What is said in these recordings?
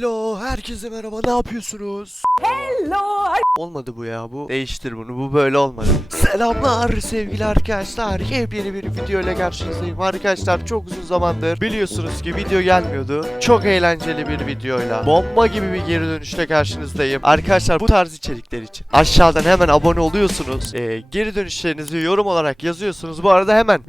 Hello, herkese merhaba. Ne yapıyorsunuz? Hello. Olmadı bu ya. Bu değiştir bunu. Bu böyle olmadı. Selamlar sevgili arkadaşlar. Yepyeni bir video ile karşınızdayım. Arkadaşlar çok uzun zamandır biliyorsunuz ki video gelmiyordu. Çok eğlenceli bir videoyla. Bomba gibi bir geri dönüşle karşınızdayım. Arkadaşlar bu tarz içerikler için aşağıdan hemen abone oluyorsunuz. Ee, geri dönüşlerinizi yorum olarak yazıyorsunuz. Bu arada hemen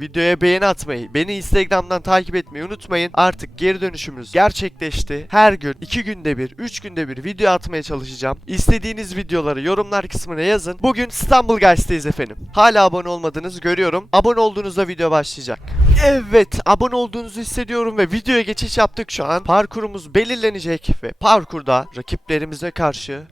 videoya beğeni atmayı, beni Instagram'dan takip etmeyi unutmayın. Artık geri dönüşümüz gerçekleşti. Her gün, iki günde bir, üç günde bir video atmaya çalışacağım. İstediğiniz videoları yorumlar kısmına yazın. Bugün İstanbul Guys'teyiz efendim. Hala abone olmadınız görüyorum. Abone olduğunuzda video başlayacak. Evet, abone olduğunuzu hissediyorum ve videoya geçiş yaptık şu an. Parkurumuz belirlenecek ve parkurda rakiplerimize karşı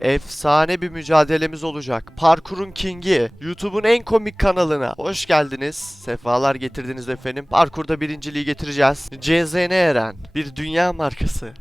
efsane bir mücadelemiz olacak. Parkurun King'i, YouTube'un en komik kanalına hoş geldiniz. Sefalar getirdiniz efendim. Parkurda birinciliği getireceğiz. CZN Eren, bir dünya markası.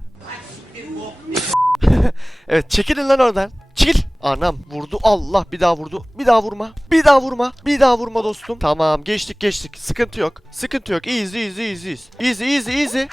evet çekilin lan oradan. Çekil. Anam vurdu. Allah bir daha vurdu. Bir daha vurma. Bir daha vurma. Bir daha vurma dostum. Tamam geçtik geçtik. Sıkıntı yok. Sıkıntı yok. Easy easy easy. Easy easy easy.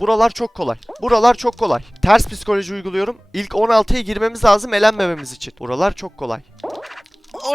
Buralar çok kolay. Buralar çok kolay. Ters psikoloji uyguluyorum. İlk 16'ya girmemiz lazım elenmememiz için. Buralar çok kolay.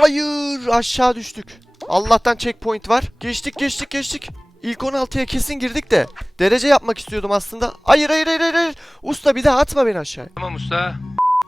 Hayır aşağı düştük. Allah'tan checkpoint var. Geçtik geçtik geçtik. İlk 16'ya kesin girdik de derece yapmak istiyordum aslında. Hayır hayır hayır hayır. hayır. Usta bir daha atma beni aşağıya. Tamam usta.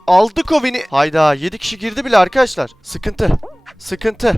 Aldık o win'i. Hayda 7 kişi girdi bile arkadaşlar. Sıkıntı. Sıkıntı.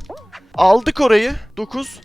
Aldık orayı. 9.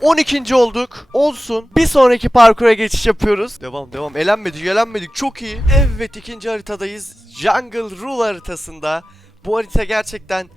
12. olduk. Olsun. Bir sonraki parkura geçiş yapıyoruz. Devam devam. Elenmedik elenmedik. Çok iyi. Evet ikinci haritadayız. Jungle Rule haritasında. Bu harita gerçekten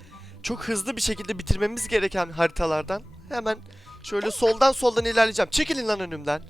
çok hızlı bir şekilde bitirmemiz gereken haritalardan. Hemen şöyle soldan soldan ilerleyeceğim. Çekilin lan önümden.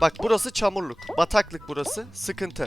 Bak burası çamurluk. Bataklık burası. Sıkıntı.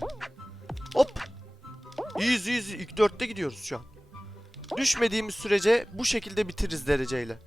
Hop. İyiyiz iyiyiz. İlk dörtte gidiyoruz şu an. Düşmediğimiz sürece bu şekilde bitiririz dereceyle.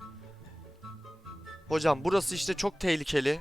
Hocam burası işte çok tehlikeli.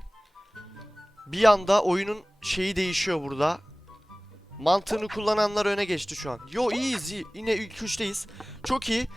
Bir anda oyunun şeyi değişiyor burada. Mantığını kullananlar öne geçti şu an. Yo iyiyiz iyi. Yine ilk üçteyiz. Çok iyi.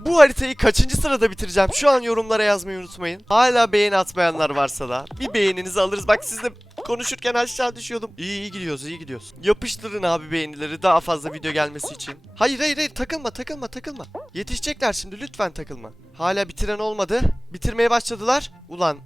Bu haritayı kaçıncı sırada bitireceğim? Şu an yorumlara yazmayı unutmayın. Hala beğeni atmayanlar varsa da bir beğeninizi alırız. Bak sizle konuşurken aşağı düşüyordum. İyi iyi gidiyoruz iyi gidiyoruz. Yapıştırın abi beğenileri daha fazla video gelmesi için. Hayır hayır hayır takılma takılma takılma. Yetişecekler şimdi lütfen takılma. Hala bitiren olmadı. Bitirmeye başladılar. Ulan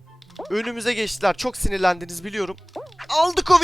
önümüze geçtiler. Çok sinirlendiniz biliyorum. Aldık o.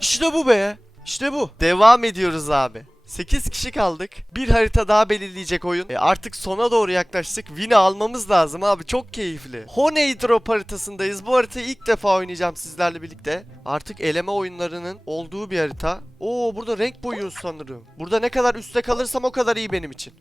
İşte bu be. İşte bu. Devam ediyoruz abi. 8 kişi kaldık. Bir harita daha belirleyecek oyun. E artık sona doğru yaklaştık. Win'i almamız lazım abi. Çok keyifli. Honey Drop haritasındayız. Bu haritayı ilk defa oynayacağım sizlerle birlikte. Artık eleme oyunlarının olduğu bir harita. Oo burada renk boyuyoruz sanırım. Burada ne kadar üstte kalırsam o kadar iyi benim için.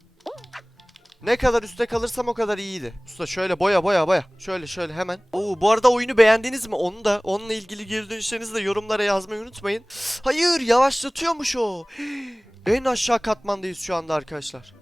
Ne kadar üstte kalırsam o kadar iyiydi. Usta şöyle boya boya boya. Şöyle şöyle hemen. Oo bu arada oyunu beğendiniz mi? Onu da onunla ilgili geri dönüşlerinizi de yorumlara yazmayı unutmayın. Hayır yavaşlatıyormuş o. En aşağı katmandayız şu anda arkadaşlar.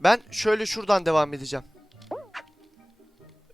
Ben şöyle şuradan devam edeceğim.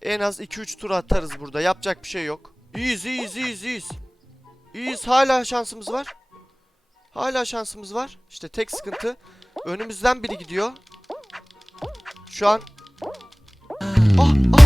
En az 2-3 tur atarız burada. Yapacak bir şey yok. İyiyiz iyiyiz iyiyiz iyiyiz. İyiyiz hala şansımız var. Hala şansımız var. İşte tek sıkıntı. Önümüzden biri gidiyor. Şu an... Ah, ah.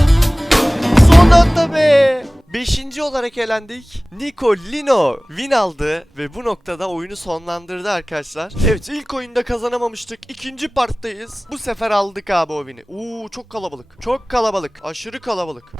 Son anda be! Beşinci olarak elendik. Nico Lino win aldı ve bu noktada oyunu sonlandırdı arkadaşlar. Evet ilk oyunda kazanamamıştık. İkinci parttayız. Bu sefer aldık abi o win'i. Uuu çok kalabalık. Çok kalabalık. Aşırı kalabalık.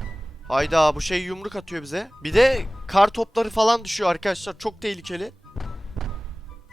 Hayda bu şey yumruk atıyor bize. Bir de kar topları falan düşüyor arkadaşlar. Çok tehlikeli.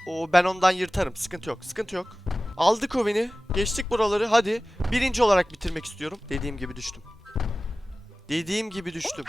O ben ondan yırtarım. Sıkıntı yok. Sıkıntı yok. Aldık o win'i. Geçtik buraları. Hadi. Birinci olarak bitirmek istiyorum. Dediğim gibi düştüm. Dediğim gibi düştüm.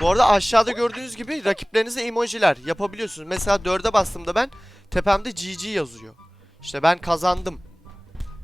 Bu arada aşağıda gördüğünüz gibi rakiplerinize emojiler yapabiliyorsunuz. Mesela 4'e bastığımda ben tepemde GG yazıyor. İşte ben kazandım.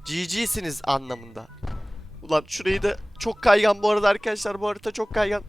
GG'siniz anlamında. Ulan şurayı da çok kaygan bu arada arkadaşlar. Bu harita çok kaygan.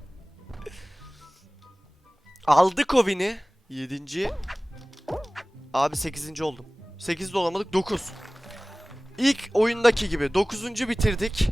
Aldık o win'i. 7. Abi 8. oldum. 8 de olamadık 9. İlk oyundaki gibi 9. bitirdik.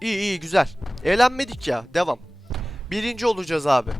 İyi iyi güzel. Eğlenmedik ya. Devam. Birinci olacağız abi.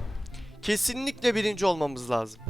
Kesinlikle birinci olmamız lazım.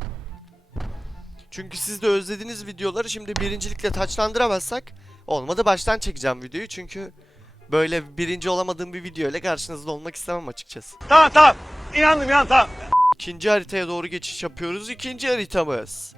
Çünkü siz de özlediğiniz videoları şimdi birincilikle taçlandıramazsak olmadı baştan çekeceğim videoyu çünkü böyle birinci olamadığım bir video ile karşınızda olmak istemem açıkçası. Tamam tamam. İnandım ya tamam. İkinci haritaya doğru geçiş yapıyoruz. İkinci haritamız.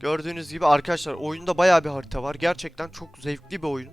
Gördüğünüz gibi arkadaşlar oyunda bayağı bir harita var. Gerçekten çok zevkli bir oyun.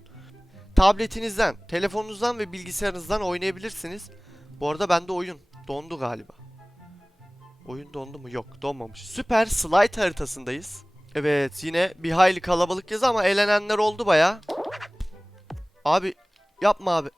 Tabletinizden, telefonunuzdan ve bilgisayarınızdan oynayabilirsiniz. Bu arada bende oyun dondu galiba. Oyun dondu mu? Yok, donmamış. Süper Slide haritasındayız. Evet, yine bir hayli kalabalık ama elenenler oldu baya. Abi yapma abi.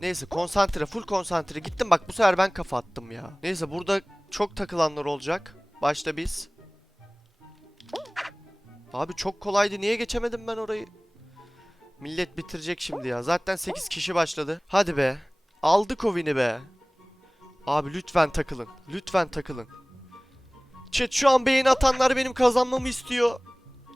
Neyse konsantre, full konsantre. Gittim bak bu sefer ben kafa attım ya. Neyse burada çok takılanlar olacak. Başta biz. Abi çok kolaydı. Niye geçemedim ben orayı? Millet bitirecek şimdi ya. Zaten 8 kişi başladı. Hadi be. Aldık o win'i be. Abi lütfen takılın. Lütfen takılın. Chat şu an beğeni atanlar benim kazanmamı istiyor.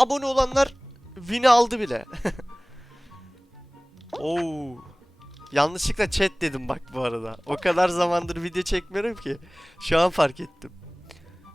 Abone olanlar win'i aldı bile. Oo. Yanlışlıkla chat dedim bak bu arada. O kadar zamandır video çekmiyorum ki. Şu an fark ettim.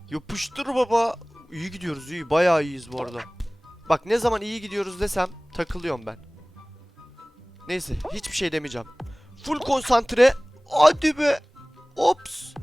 Yapıştır baba. İyi gidiyoruz iyi. Bayağı iyiyiz bu arada. Bak ne zaman iyi gidiyoruz desem takılıyorum ben. Neyse hiçbir şey demeyeceğim. Full konsantre. Hadi be. Ops.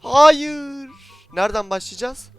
Hayır. Nereden başlayacağız?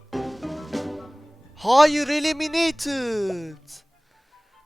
Hayır eliminated.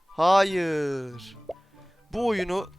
Hayır. Bu oyunu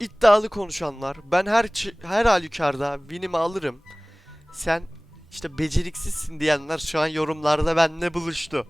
iddialı konuşanlar ben her her halükarda win'imi alırım. Sen işte beceriksizsin diyenler şu an yorumlarda benimle buluştu.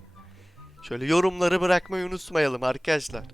Şöyle yorumları bırakmayı unutmayalım arkadaşlar.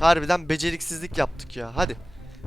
Harbiden beceriksizlik yaptık ya. Hadi.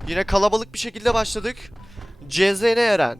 Yine kalabalık bir şekilde başladık. CZN Eren.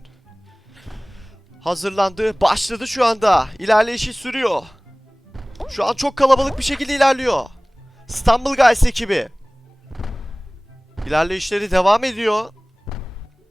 Hazırlandı. Başladı şu anda. İlerleyişi sürüyor. Şu an çok kalabalık bir şekilde ilerliyor. İstanbul Guys ekibi. İlerleyişleri devam ediyor.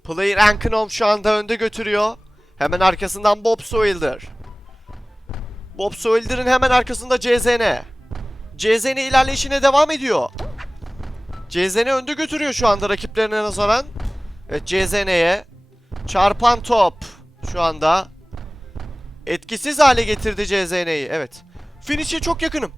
Player Ankenom şu anda önde götürüyor. Hemen arkasından Bob Soilder. Bob Soilder'ın hemen arkasında CZN. CZN ilerleyişine devam ediyor. CZN önde götürüyor şu anda rakiplerine nazaran. Evet CZN'ye çarpan top şu anda etkisiz hale getirdi CZN'yi. Evet. Finish'e çok yakınım.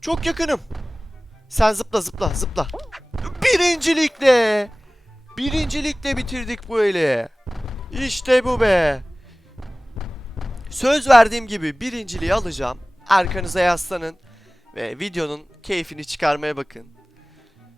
Çok yakınım. Sen zıpla zıpla zıpla. Birincilikle. Birincilikle bitirdik bu eli. İşte bu be. Söz verdiğim gibi birinciliği alacağım. Arkanıza yaslanın ve videonun keyfini çıkarmaya bakın.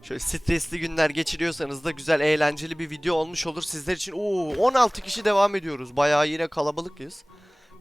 Şöyle stresli günler geçiriyorsanız da güzel eğlenceli bir video olmuş olur sizler için. Oo 16 kişi devam ediyoruz. Bayağı yine kalabalıkız.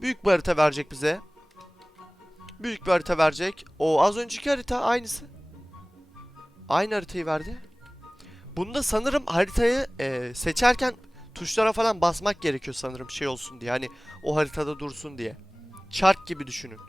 Büyük bir harita verecek bize. Büyük bir harita verecek. O az önceki harita aynısı. Aynı haritayı verdi. Bunda sanırım haritayı e, seçerken tuşlara falan basmak gerekiyor sanırım şey olsun diye. Hani o haritada dursun diye. Çark gibi düşünün.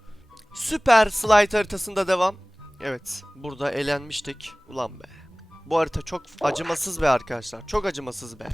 Süper slide haritasında devam. Evet, burada elenmiştik. Ulan be. Bu harita çok acımasız be arkadaşlar. Çok acımasız be.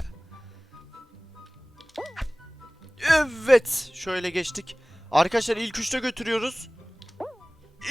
Evet, şöyle geçtik. Arkadaşlar ilk üçte götürüyoruz.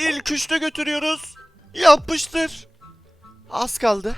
İlk üçte götürüyoruz. Yapıştır. Az kaldı.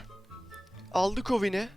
Aldık o win'i.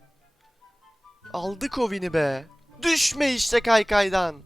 Aldık o be. Düşme işte kaykaydan.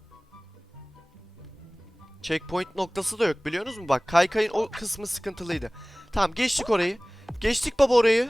Checkpoint noktası da yok biliyorsunuz mu? Bak kaykayın o kısmı sıkıntılıydı. Tamam geçtik orayı. Geçtik baba orayı.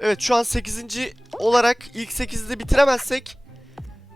Evet şu an 8. olarak ilk 8'de bitiremezsek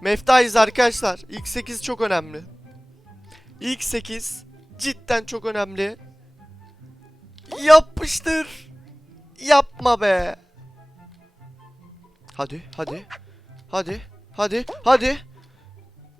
meftayız arkadaşlar. İlk 8 çok önemli. İlk 8 cidden çok önemli. Yapıştır. Yapma be. Hadi, hadi. Hadi, hadi, hadi.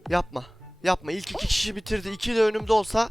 Yapma. Yapma. İlk iki kişi bitirdi. İki de önümde olsa.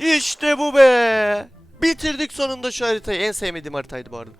İşte bu be. Bitirdik sonunda şu haritayı. En sevmediğim haritaydı bu arada.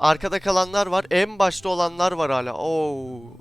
Arkada kalanlar var. En başta olanlar var hala. Oo.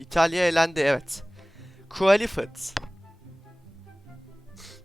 İtalya elendi evet. Qualified.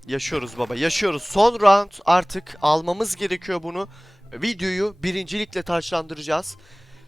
Yaşıyoruz baba yaşıyoruz. Son round artık almamız gerekiyor bunu. Videoyu birincilikle taçlandıracağız.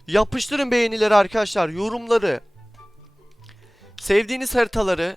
Yapıştırın beğenileri arkadaşlar. Yorumları. Sevdiğiniz haritaları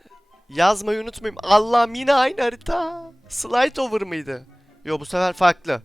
yazmayı unutmayın. Allah'ım yine aynı harita. Slide over mıydı? Yo bu sefer farklı.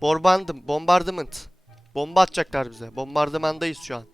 Borbandım, bombardment. Bomba atacaklar bize. Bombardımandayız şu an.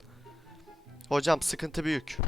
Hocam sıkıntı büyük.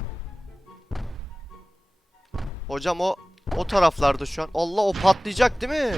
Hocam o o taraflarda şu an. Allah o patlayacak değil mi?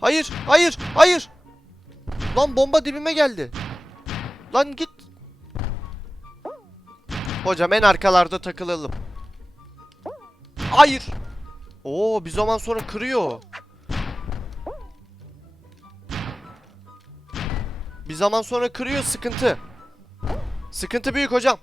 Hayır, hayır, hayır. Lan bomba dibime geldi. Lan git. Hocam en arkalarda takılalım. Hayır. Oo bir zaman sonra kırıyor. Bir zaman sonra kırıyor sıkıntı. Sıkıntı büyük hocam.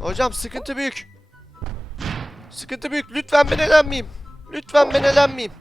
Hocam sıkıntı büyük. Sıkıntı büyük. Lütfen ben elenmeyeyim. Lütfen ben elenmeyeyim.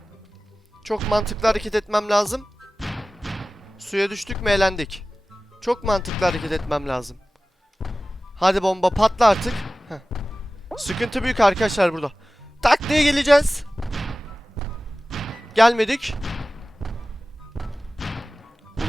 Çok mantıklı hareket etmem lazım. Suya düştük mü elendik. Çok mantıklı hareket etmem lazım. Hadi bomba patla artık. Heh. Sıkıntı büyük arkadaşlar burada. Tak diye geleceğiz. Gelmedik.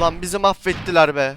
Ulan bizi mahvettiler be.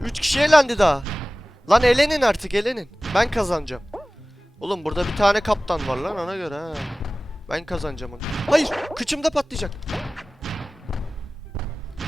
3 kişi elendi daha. Lan elenin artık elenin. Ben kazanacağım. Oğlum burada bir tane kaptan var lan ona göre ha. Ben kazanacağım onu. Hayır kıçımda patlayacak.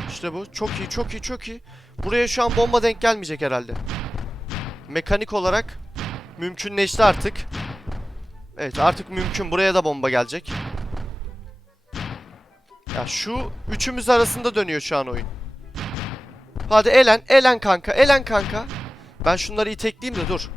İşte bu. Çok iyi çok iyi çok iyi. Buraya şu an bomba denk gelmeyecek herhalde. Mekanik olarak mümkünleşti artık. Evet artık mümkün. Buraya da bomba gelecek. Ya şu üçümüz arasında dönüyor şu an oyun. Hadi elen, elen kanka, elen kanka. Ben şunları itekleyeyim de dur.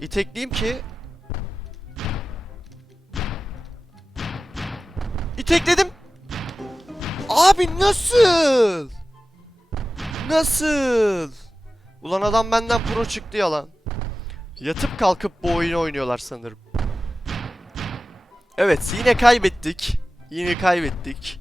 İtekleyeyim ki... İtekledim. Abi nasıl? Nasıl? Ulan adam benden pro çıktı yalan. Yatıp kalkıp bu oyunu oynuyorlar sanırım. Evet yine kaybettik. Yine kaybettik.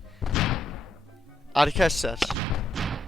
Arkadaşlar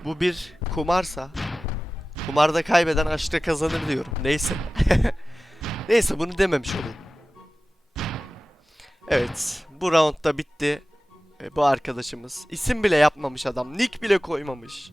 bu bir kumarsa kumarda kaybeden aşkta kazanır diyorum. Neyse. Neyse bunu dememiş olayım. Evet bu roundda bitti. E, bu arkadaşımız isim bile yapmamış adam. Nick bile koymamış.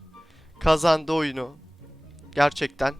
Kazandı oyunu. Gerçekten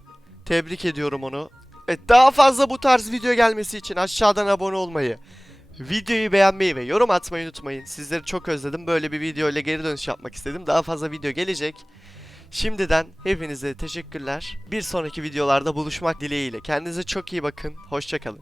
tebrik ediyorum onu. Evet daha fazla bu tarz video gelmesi için aşağıdan abone olmayı, videoyu beğenmeyi ve yorum atmayı unutmayın. Sizleri çok özledim. Böyle bir video ile geri dönüş yapmak istedim. Daha fazla video gelecek. Şimdiden hepinize teşekkürler. Bir sonraki videolarda buluşmak dileğiyle. Kendinize çok iyi bakın. Hoşçakalın.